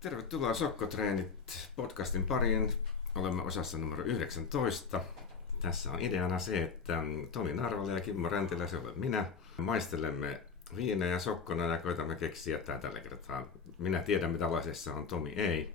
Tervetuloa Sokkotreenit podcastin pariin. Olemme osassa numero 19. Tässä on ideana se, että Tomi Narvalle ja Kimmo Räntilä, se olen minä, maistelemme viinejä sokkona ja koitamme keksiä tämä tällä kertaa. Minä tiedän, mitä lasissa on, Tomi ei.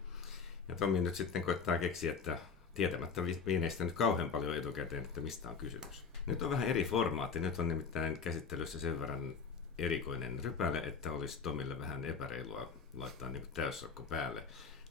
Ja Tomi nyt sitten koittaa keksiä, että tietämättä viineistä nyt kauhean paljon etukäteen, että mistä on kysymys. Nyt on vähän eri formaatti. Nyt on nimittäin käsittelyssä sen verran erikoinen rypäle, että olisi Tomille vähän epäreilua laittaa niin täyssokko päälle.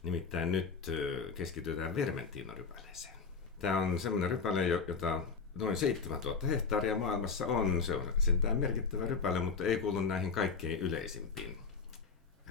Nimittäin nyt keskitytään Vermentino-rypäleeseen. Tämä on semmoinen rypäle, jota noin 7000 hehtaaria maailmassa on. Se on sentään merkittävä rypäle, mutta ei kuulu näihin kaikkein yleisimpiin.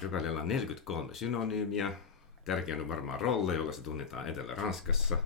Rypäleellä on 43 synonyymiä. Tärkein on varmaan rolle, jolla se tunnetaan Etelä-Ranskassa.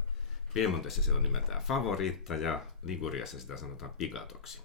Piemontessa se on nimeltään favoriitta ja Liguriassa sitä sanotaan pigatoksi.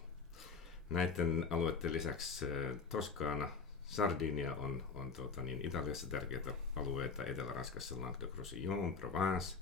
Näiden alueiden lisäksi Toskaana, Sardinia on, on tuota, niin Italiassa tärkeitä alueita, Etelä-Ranskassa Languedoc-Roussillon, Provence,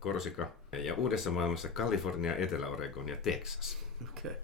Korsika ja uudessa maailmassa Kalifornia, Etelä-Oregon ja Texas. Okay.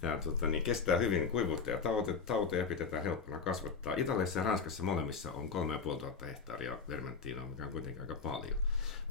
Tämä tuota, niin, kestää hyvin kuivuutta ja taute, tauteja pidetään helppona kasvattaa. Italiassa ja Ranskassa molemmissa on 3500 hehtaaria vermenttiinoa, mikä on kuitenkin aika paljon.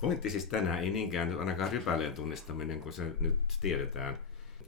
Pointti siis tänään ei niinkään nyt ainakaan rypäleen tunnistaminen, kun se nyt tiedetään,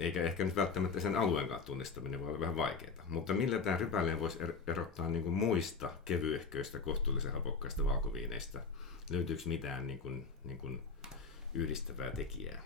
eikä ehkä nyt välttämättä sen alueenkaan tunnistaminen voi olla vähän vaikeaa. Mutta millä tämä rypäleen voisi er-, erottaa niin kuin muista kevyehköistä, kohtuullisen hapokkaista valkoviineistä? Löytyykö mitään niin kuin, niin kuin yhdistävää tekijää?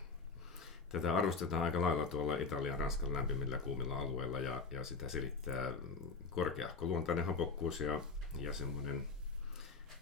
Tätä arvostetaan aika lailla tuolla Italian Ranskan lämpimillä kuumilla alueilla ja, ja sitä selittää korkeahko luontainen hapokkuus ja, ja semmoinen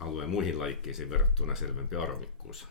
alueen muihin lajikkeisiin verrattuna selvempi aromikkuus.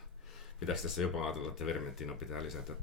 Pitäisi tässä jopa ajatella, että vermentino pitää lisätä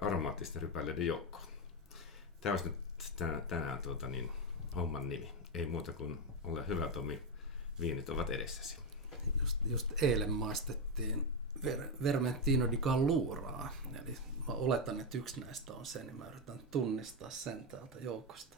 aromaattisten rypäleiden joukkoon. Tämä olisi nyt tänään, tänään tuota, niin, homman nimi. Ei muuta kuin ole hyvä Tomi, viinit ovat edessäsi. Just, just eilen maistettiin ver, Vermentino di Calluraa, eli mä oletan, että yksi näistä on se, niin mä yritän tunnistaa sen täältä joukosta.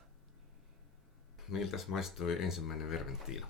Miltäs maistui ensimmäinen Vermentino?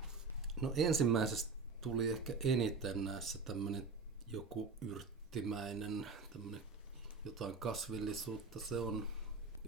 No ensimmäisestä tuli ehkä eniten näissä tämmöinen joku yrttimäinen, tämmöinen jotain kasvillisuutta. Se on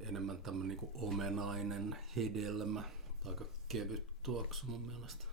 enemmän tämmöinen niin omenainen hedelmä. Aika kevyt tuoksu mun mielestä.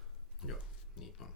Joo, niin on.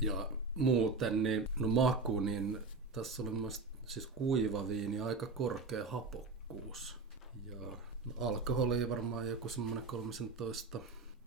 Ja muuten, niin, no maku, niin tässä oli mun siis kuiva viini, aika korkea hapokkuus. Ja no, alkoholi varmaan joku semmoinen 13,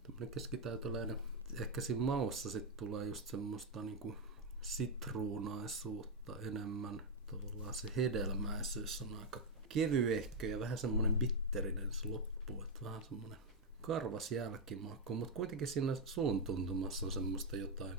tämmöinen keskitäytöläinen. Ehkä siinä maussa sitten tulee just semmoista niinku sitruunaisuutta enemmän. Tavallaan se hedelmäisyys on aika kevyehkö ja vähän semmoinen bitterinen se loppu. Että vähän semmoinen karvas jälkimaku, mutta kuitenkin siinä suun tuntumassa on semmoista jotain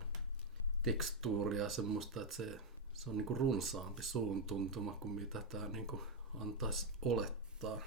tekstuuria, semmoista, että se se on niinku runsaampi suun tuntuma kuin mitä tämä niinku antaisi olettaa.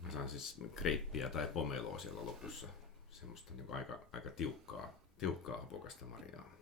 Mä saan siis kreippiä tai pomeloa siellä lopussa. Semmoista niinku aika, aika tiukkaa, tiukkaa apokasta marjaa.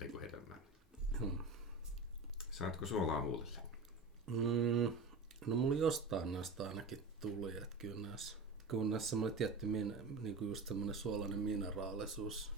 Ei hedelmää. Hmm. Saatko suolaa huulille? Mm, no mulla jostain näistä ainakin tuli, että kyllä näissä, kun näissä semmoinen tietty, niin kuin just semmoinen suolainen mineraalisuus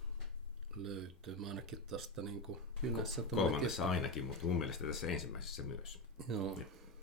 löytyy. Mä ainakin tästä niin kuin kynnässä. Kolmannessa ainakin, mutta mun mielestä tässä ensimmäisessä myös. Joo.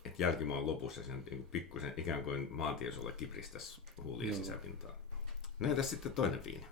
Et jälkimaan lopussa sen niin pikkusen ikään kuin maantiesulle kipristäisi huulien sisäpintaa. Näitä sitten toinen viini.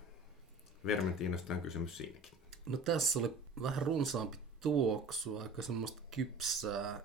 Vermentiinosta on kysymys siinäkin. No tässä oli vähän runsaampi tuoksu, aika semmoista kypsää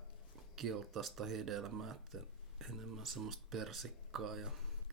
kiltaista hedelmää, että enemmän semmoista persikkaa ja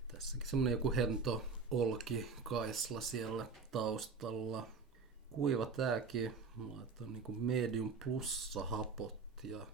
tässäkin semmoinen joku hento olki kaisla siellä taustalla kuiva tääkin. Mä laitoin niin medium plussa hapot ja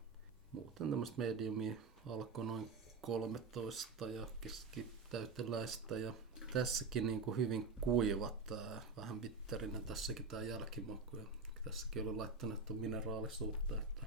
muuten tämmöistä mediumia alkoi noin 13 ja keskitäyteläistä ja tässäkin niin kuin hyvin kuiva tää, vähän bitterinen tässäkin tää jälkimaku ja tässäkin oli laittanut että on mineraalisuutta. Että...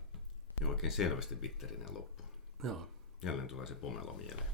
Ja oikein selvästi bitterinen loppu. Joo. Jälleen tulee se pomelo mieleen.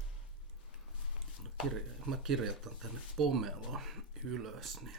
No, kirja, mä kirjoitan tänne pomelo ylös, niin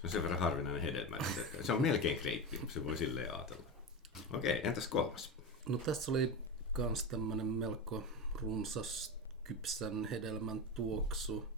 se on sen verran harvinainen hedelmä, että se on melkein kreippi, se voi silleen ajatella. Okei, entäs kolmas? No tässä oli kans tämmönen melko runsas kypsän hedelmän tuoksu.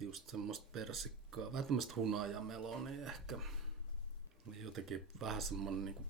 Just semmoista persikkaa, vähän tämmöistä hunajamelonia ehkä. Jotenkin vähän semmonen niinku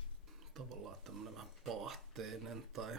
tavallaan tämmönen vähän paahteinen tai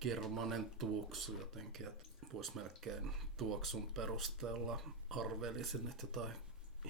kermanen tuoksu jotenkin, että voisi melkein tuoksun perusteella arvelisin, että jotain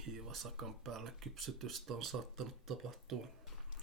hiivasakan päälle kypsytystä on saattanut tapahtua.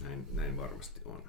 Näin, näin varmasti on.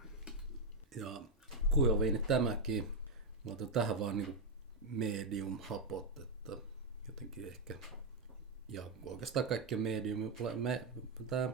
Ja kuivaviini tämäkin, mä otan tähän vaan niin medium hapot, että jotenkin ehkä, ja oikeastaan kaikki on medium, me, tää,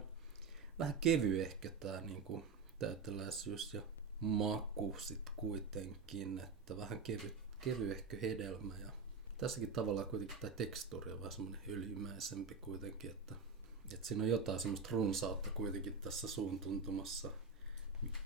vähän kevy ehkä tää niin kuin täyteläisyys ja maku sit kuitenkin, että vähän kevy, kevyehkö hedelmä ja tässäkin tavallaan kuitenkin tämä tekstuuri on vähän semmoinen öljymäisempi kuitenkin, että, että siinä on jotain semmoista runsautta kuitenkin tässä suun tuntumassa,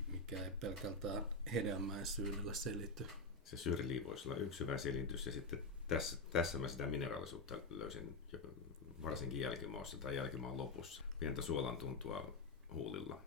mikä ei pelkältään hedelmäisyydellä selity. Se syrli voisi olla yksi hyvä selitys ja sitten tässä, tässä mä sitä mineraalisuutta löysin varsinkin jälkimaussa tai jälkimaan lopussa. Pientä suolan tuntua huulilla.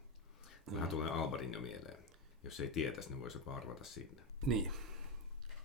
Vähän mm. tulee Albarin jo mieleen. Jos ei tietäisi, niin voisi jopa arvata sinne. Niin.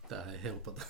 Tämä ei helpota.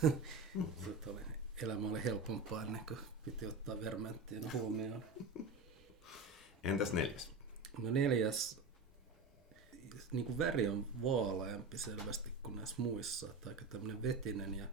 oli, elämä oli helpompaa ennen kuin piti ottaa vermenttiä huomioon. Entäs neljäs? No neljäs, niin kuin väri on vaaleampi selvästi kuin näissä muissa. Että aika tämmöinen vetinen ja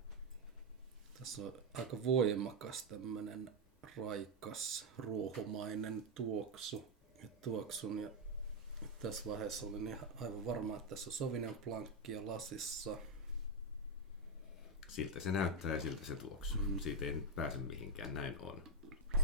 tässä on aika voimakas tämmöinen raikas, ruohomainen tuoksu. Ja tuoksun ja tässä vaiheessa olin ihan aivan varma, että tässä on Sauvignon Blancia lasissa. Siltä se näyttää ja siltä se tuoksuu. Mm. Siitä ei pääse mihinkään, näin on.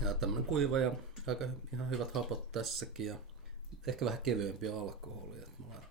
Ja tämmöinen kuiva ja aika ihan hyvät hapot tässäkin ja ehkä vähän kevyempi alkoholi. Että mä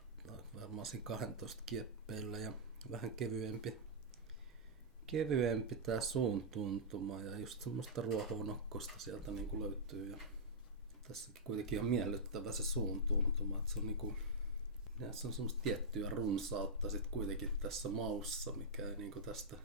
varmaan 12 kieppeillä ja vähän kevyempi, kevyempi tää suun tuntuma ja just semmoista ruohonokkosta sieltä niin kuin löytyy. Ja tässäkin kuitenkin on miellyttävä se suun tuntuma. Että se on niinku, se on semmoista tiettyä runsautta sit kuitenkin tässä maussa, mikä ei niinku tästä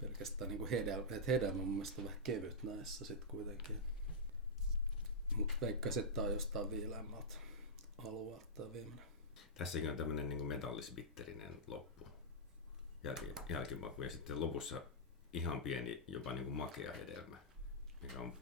pelkästään niinku hedelmä, että hedelmä mun mielestä on vähän kevyt näissä sit kuitenkin. Mutta veikkaisin, että on jostain viileämmältä alueelta tämä viimeinen. Tässäkin on tämmöinen niin metallisbitterinen loppu, jälki, jälkimaku ja sitten lopussa ihan pieni, jopa niin kuin makea hedelmä, mikä on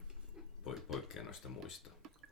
poikkeaa noista muista.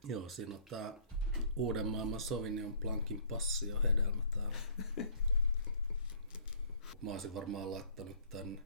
Joo, siinä on tää uuden maailman Sauvignon Blancin passio hedelmä täällä. Mä olisin varmaan laittanut tän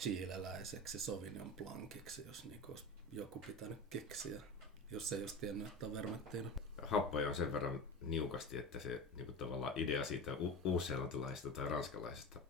chileläiseksi Sauvignon Blanciksi, jos niinku olisi joku pitänyt keksiä, jos ei olisi tiennyt, että on vermettiina. Happoja on sen verran niukasti, että se niinku tavallaan idea siitä u- uusseelantilaisesta tai ranskalaisesta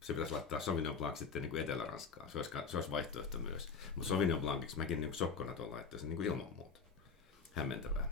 se pitäisi laittaa Sauvignon Blanc sitten niin kuin Etelä-Ranskaan. Se olisi, se olisi vaihtoehto myös. Mutta Sauvignon Blanciksi mäkin niin sokkona tuon laittaisin niin kuin ilman muuta. Hämmentävää.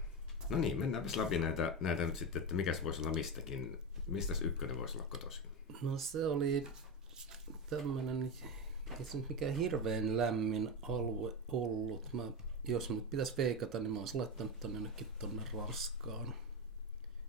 No niin, mennäänpäs läpi näitä, näitä nyt sitten, että mikä se voisi olla mistäkin. Mistä ykkönen voisi olla kotosi? No se oli tämmöinen, ei se nyt mikään hirveän lämmin alue ollut. Mä, jos nyt pitäisi veikata, niin mä olisin laittanut tonne jonnekin tonne Ranskaan.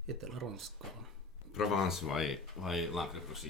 Etelä-Ranskaan. Provence vai, vai Languedoc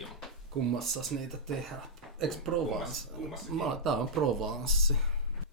kummassas niitä tehdään. Eikö Provence? Ma, tää on Provence.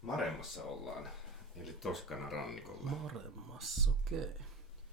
Maremmassa ollaan, eli Toskana rannikolla. Maremmassa, okei. Okay.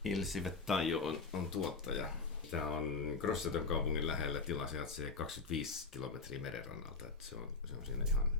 Ilsivet Tajo on, on tuottaja. Tämä on Grosseton kaupungin lähellä, tila sijaitsee 25 kilometriä merenrannalta, että se on, se on siinä ihan,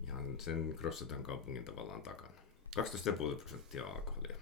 ihan sen Grosseton kaupungin tavallaan takana. 12,5 prosenttia alkoholia.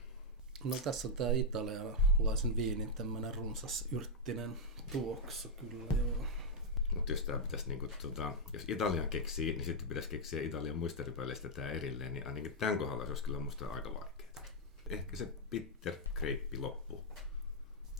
No tässä on tämä italialaisen viinin tämmöinen runsas yrttinen tuoksu kyllä, joo. Mutta jos niinku, tota, jos Italian keksii, niin sitten pitäisi keksiä Italian muista rypäleistä tämä erilleen, niin ainakin tämän kohdalla se olisi kyllä musta aika vaikeaa. Ehkä se bitter kreippi loppu,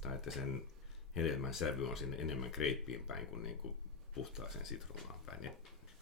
tai että sen hedelmän sävy on sinne enemmän kreippiin päin kuin niinku puhtaaseen sitruunaan päin, niin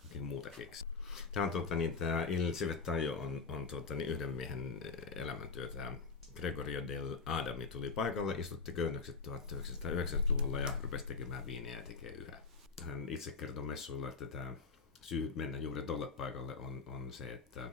oikein muuta keksi. Tämä on tota, niin, tämä Il Civettaio on, on tota, niin yhden miehen elämäntyö, tämä Gregorio del Adami tuli paikalle, istutti köynnökset 1990-luvulla ja rupesi tekemään viiniä ja tekee yhä. Hän itse kertoi messuilla, että tämä syy mennä juuri tolle paikalle on, on se, että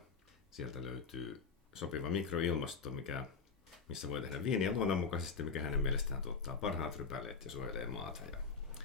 sieltä löytyy sopiva mikroilmasto, mikä, missä voi tehdä viiniä luonnonmukaisesti, mikä hänen mielestään tuottaa parhaat rypäleet ja suojelee maata. Ja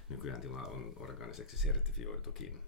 nykyään tila on organiseksi sertifioitukin.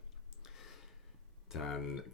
Tämän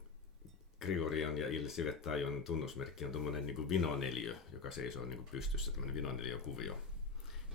Grigorian ja Il Sivettajon tunnusmerkki on tuommoinen niin vinoneliö, joka seisoo niin pystyssä, tämmöinen vinoneliökuvio.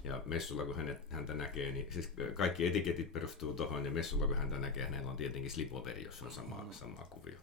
Ja messulla kun hänet, häntä näkee, niin siis kaikki etiketit perustuu tuohon, ja messulla kun häntä näkee, hänellä on tietenkin slipoveri, jossa on sama, mm. sama kuvio.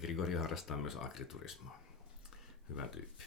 Grigoria harrastaa myös agriturismaa. Hyvä tyyppi.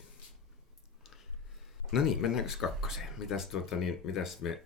No niin, mennäänkö kakkoseen? Mitäs, tuota, niin, mitäs me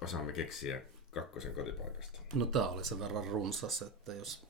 osaamme keksiä kakkosen kotipaikasta? No tää oli sen verran runsas, että jos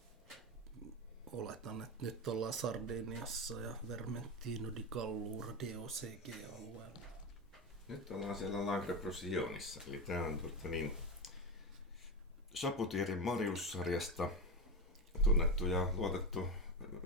oletan, että nyt ollaan Sardiniassa ja Vermentino di Gallura DOCG-alueella. Nyt ollaan siellä Langre Prosionissa, eli tää on totta niin Saputierin Marius-sarjasta tunnettu ja luotettu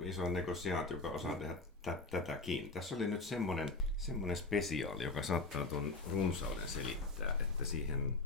iso negosiaat, joka osaa tehdä tä- tätäkin. Tässä oli nyt semmoinen, semmoinen spesiaali, joka saattaa tuon runsauden selittää, että siihen,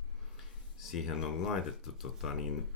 siihen on laitettu tota, niin,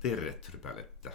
terretrypälettä,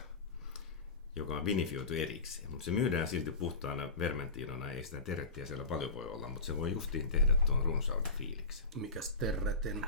joka on vinifioitu erikseen. Mutta se myydään silti puhtaana vermentinona, ei sitä terrettiä siellä paljon voi olla, mutta se voi justiin tehdä tuon runsauden fiiliksen. Mikäs Terretin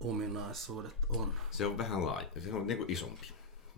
ominaisuudet on? Se on vähän laaja, se on niin kuin isompi,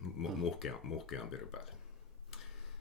mu- muhkea, muhkeampi rypäle.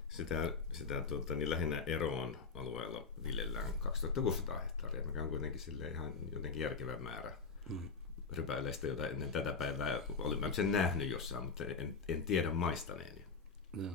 Sitä, sitä tuota, niin lähinnä eroon alueella viljellään 2600 hehtaaria, mikä on kuitenkin sille ihan jotenkin järkevä määrä mm. rypäileistä, jota ennen tätä päivää olin mä sen nähnyt jossain, mutta en, en tiedä maistaneeni. Joo.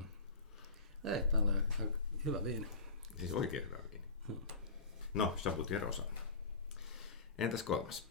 Ei, täällä on aika hyvä viini. Siis oikein hyvä viini. No, Saputier Rosa. Entäs kolmas?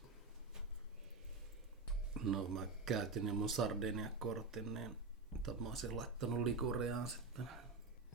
No mä käytin jo mun Sardinia-kortin, niin mutta mä olisin laittanut Liguriaan sitten.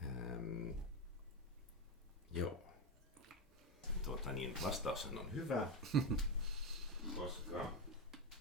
Ähm, joo. Tuota niin, vastaushan on hyvä, koska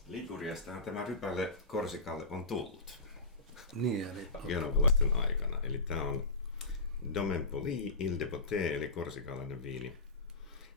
Liguriastahan tämä rypäle Korsikalle on tullut Niin, eli genovalaisten aikana. Eli tämä on Domenpoli Il de Poté, eli korsikalainen viini.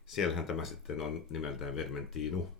Siellähän tämä sitten on nimeltään Vermentino,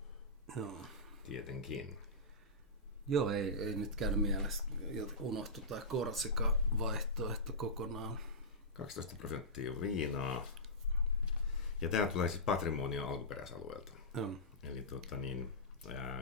joo. tietenkin. Joo, ei, ei nyt käynyt mielessä. Unohtu tämä Korsika-vaihtoehto kokonaan. 12 prosenttia viinaa. Ja tämä tulee siis Patrimonion alkuperäisalueelta. Joo. Eli tuota niin,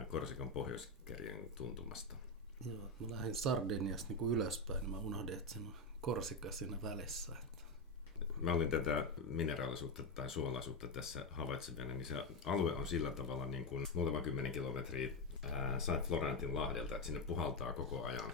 Korsikan pohjoiskerjen tuntumasta. Joo, mä lähdin Sardiniasta niin ylöspäin, niin mä unohdin, että siinä on Korsika siinä välissä. Että... Mä olin tätä mineraalisuutta tai suolaisuutta tässä havaitsevana, niin se alue on sillä tavalla niin kuin muutama kymmenen kilometriä Saint Florentin lahdelta, että sinne puhaltaa koko ajan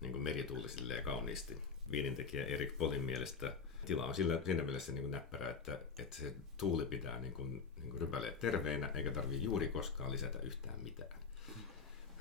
niin kuin merituuli silleen kauniisti. Viinintekijä Erik Polin mielestä tila on sillä, siinä mielessä niin kuin näppärä, että, että se tuuli pitää niin kuin, niin kuin rypäleet terveinä, eikä tarvii juuri koskaan lisätä yhtään mitään.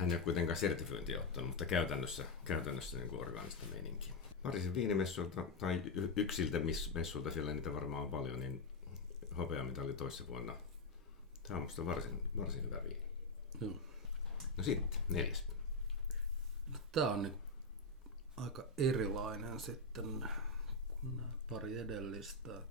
Hän ei ole kuitenkaan sertifiointia ottanut, mutta käytännössä, käytännössä niin kuin orgaanista meininkiä. Pariisin viinimessuilta tai yksiltä messuilta, siellä niitä varmaan on paljon, niin hopeamitali toissa vuonna. Tämä on musta varsin, varsin hyvä viini. Joo. No sitten, neljäs. Tää on nyt aika erilainen sitten kuin nämä pari edellistä.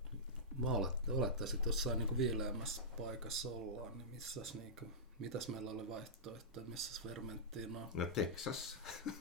Mä olet- olettaisin, että jossain niin viileämmässä paikassa ollaan, niin missäs niin kuin, mitäs meillä oli vaihtoehtoja, missäs Vermenttiin on? No Texas,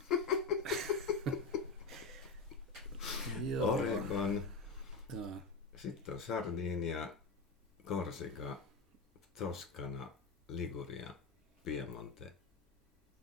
Joo. Oregon, Joo. sitten on Sardinia, Korsika, Toskana, Liguria, Piemonte,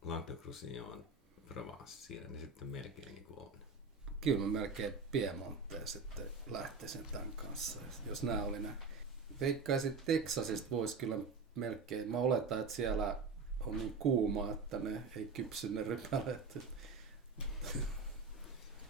Languedoc-Roussillon, Provence. Siinä ne sitten melkein niin kuin on. Kyllä mä melkein Piemonteen sitten lähtisin tämän kanssa. Jos nämä oli ne. Veikkaisin Texasista voisi kyllä melkein. Mä oletan, että siellä on niin kuuma, että ne ei kypsy ne rypäleet.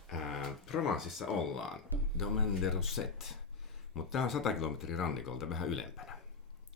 Ää, Provenceissa ollaan, Domaine de Rosset, mutta tämä on 100 kilometriä rannikolta vähän ylempänä.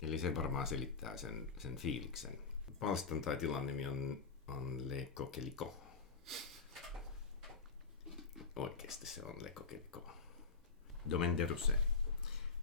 Eli se varmaan selittää sen, sen fiiliksen. Palstan tai tilan nimi on, on Le Coquelicot. Oikeasti se on Le Coquelicot. Domaine de Rosset.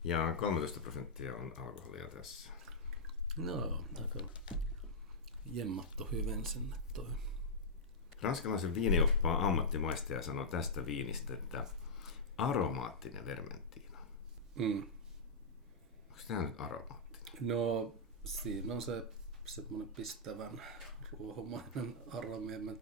Ja 13 prosenttia on alkoholia tässä. No, aika jemmattu hyvin sinne toi. Ranskalaisen viinioppaan ammattimaistaja sanoi tästä viinistä, että aromaattinen vermenttiina. Mm. Onko tämä nyt aromaattinen? No, siinä on se semmoinen pistävän ruohomainen aromi.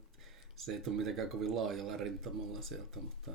Se ei tule mitenkään kovin laajalla rintamalla sieltä, mutta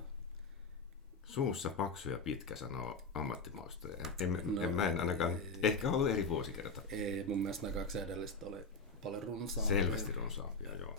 Suussa paksu ja pitkä, sanoo ammattimaustaja. En, No, no, en, mä en ainakaan, ei. ehkä ollut eri vuosikerta. ei, mun mielestä nämä kaksi edellistä oli paljon runsaampi. Selvästi runsaampia, joo.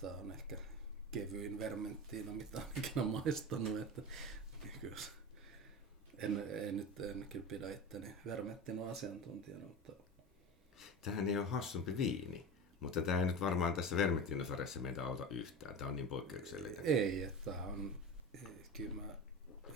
Tämä on ehkä kevyin vermenttiina, mitä olen ikinä maistanut. Että, kyllä se- en, en, nyt en kyllä pidä itteni vermenttina asiantuntijana, mutta Tähän ei ole hassumpi viini, mutta tämä ei nyt varmaan tässä vermenttinosarjassa meitä auta yhtään. Tämä on niin poikkeuksellinen. ei, että tää on, kyllä mä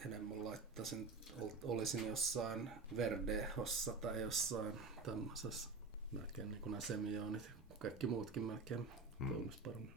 enemmän laittaisin, ol- olisin jossain Verdehossa tai jossain tämmöisessä, melkein niin kuin nämä semioonit, kaikki muutkin melkein Hmm. toimisi paremmin.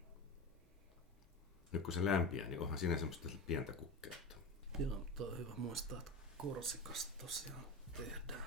Nyt kun se lämpiää, niin onhan siinä semmoista pientä kukkeutta. Joo, tuo on hyvä muistaa, että Korsikasta tosiaan tehdään.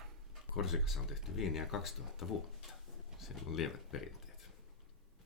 Korsikassa on tehty viiniä 2000 vuotta. Siinä on lievät perinteet.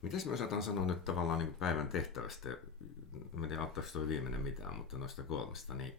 Mitäs me osataan sanoa nyt tavallaan niin päivän tehtävästä? Mä en tiedä, auttaako toi viimeinen mitään, mutta noista kolmesta, niin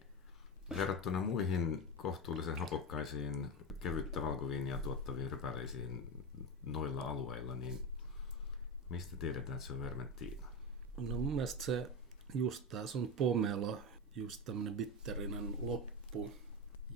verrattuna muihin kohtuullisen hapokkaisiin, kevyttä valkoviiniä tuottaviin rypäleisiin noilla alueilla, niin mistä tiedetään, että se on vermenttiina? No mun mielestä se just tää sun pomelo, just tämmönen bitterinen loppu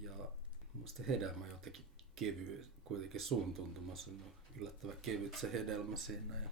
ja mun se hedelmä jotenkin kevyy, kuitenkin suun tuntumassa on yllättävän kevyt se hedelmä siinä ja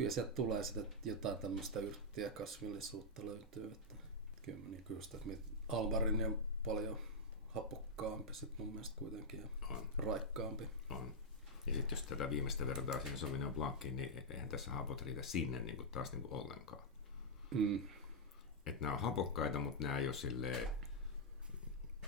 kyllä sieltä tulee sitä jotain tämmöistä yrttiä kasvillisuutta löytyy, että kyllä niin just, että Alvarin on paljon hapokkaampi sit mun mielestä kuitenkin ja On, raikkaampi. on. Ja sitten jos tätä viimeistä vertaa siihen Sauvignon Blanciin, niin eihän tässä hapot riitä sinne niin kuin taas niin kuin ollenkaan. Mm. Että nämä on hapokkaita, mutta nämä ei ole silleen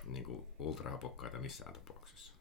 niin kuin ultrahapokkaita missään tapauksessa.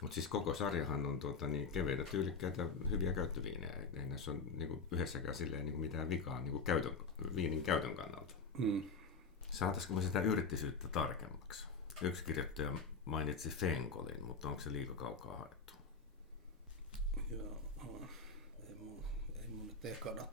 Mutta siis koko sarjahan on tuota, niin keveitä, tyylikkäitä, hyviä käyttöviinejä. Ei- näissä ole niin kuin yhdessäkään silleen, niin kuin mitään vikaa niin kuin käytön, viinin käytön kannalta. Mm. Saataisiko me sitä yrttisyyttä tarkemmaksi? Yksi kirjoittaja mainitsi Fenkolin, mutta onko se liika kaukaa haettu? Joo, ei mun, ei mun nyt ekana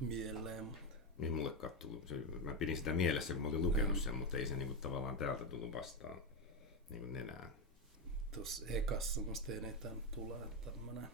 mieleen, mutta Niin mulle kattuu. Mä pidin sitä mielessä, kun mä olin lukenut sen, mutta ei se niin kuin, tavallaan täältä tullut vastaan niin kuin nenään. Tuossa ekassa musta eniten tulee tämmönen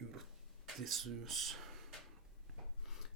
yrttisyys.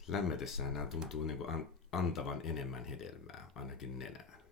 Lämmetessään nämä tuntuu niin an, antavan enemmän hedelmää, ainakin nenään.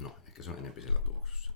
No, ehkä se on enempi siellä tuoksussa.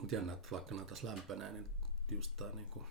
Mut jännä, että vaikka näitä tässä lämpenee, niin just tää niinku,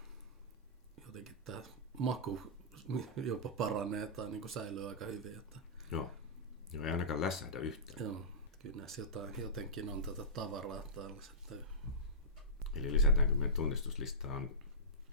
jotenkin tää maku jopa paranee tai niinku säilyy aika hyvin. Että, Joo. Joo, ei ainakaan lässähdä yhtään. joo, kyllä näissä jotain, jotenkin on tätä tavaraa täällä sitten. Eli lisätäänkö me tunnistuslistaan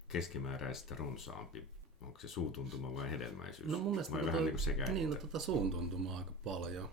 keskimääräistä runsaampi? Onko se suutuntuma vai hedelmäisyys? No mun mielestä vai tota- vähän niin kuin sekä Niin, no tota suun tuntumaa aika paljon.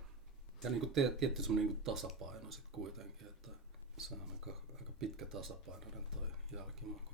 Ja niinku te, tietty semmonen niinku tasapaino sit kuitenkin, että se on aika, aika pitkä tasapainoinen toi jälkimaku.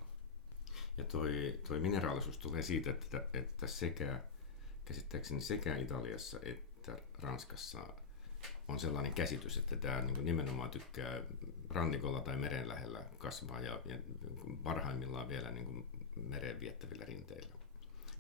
Ja toi, toi mineraalisuus tulee siitä, että, että sekä, käsittääkseni sekä Italiassa että Ranskassa on sellainen käsitys, että tämä niin nimenomaan tykkää rannikolla tai meren lähellä kasvaa ja, ja parhaimmillaan vielä niin kuin mereen viettävillä rinteillä.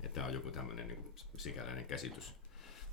Että tämä on joku tämmöinen niin sikäläinen käsitys,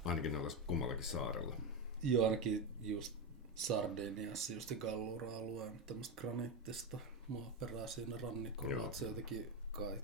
ainakin noilla kummallakin saarella. Joo, ainakin just Sardiniassa, just Gallura-alueen tämmöistä graniittista maaperää siinä rannikolla, Joo. että se jotenkin kai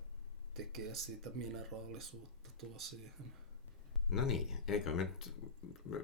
tekee siitä mineraalisuutta tuo siihen. No niin, eikö me nyt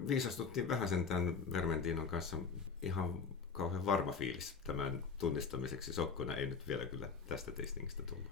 viisastuttiin vähän sen tämän Vermentinon kanssa ihan kauhean varma fiilis tämän tunnistamiseksi. Sokkona ei nyt vielä kyllä tästä testingistä tullut.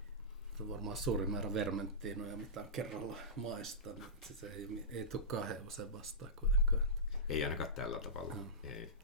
Se on varmaan suuri määrä vermenttiinoja, mitä on kerralla maistanut. Se ei, ei tule kahden usein vastaan kuitenkaan. Ei ainakaan tällä tavalla. Mm. Ei.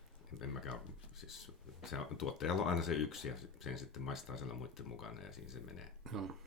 En mäkään, siis se on, tuottajalla on aina se yksi ja sen sitten maistaa siellä muiden mukana ja siinä se menee. No,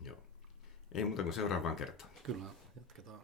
Joo. Ei muuta kuin seuraavaan kertaan. kyllä, jatketaan.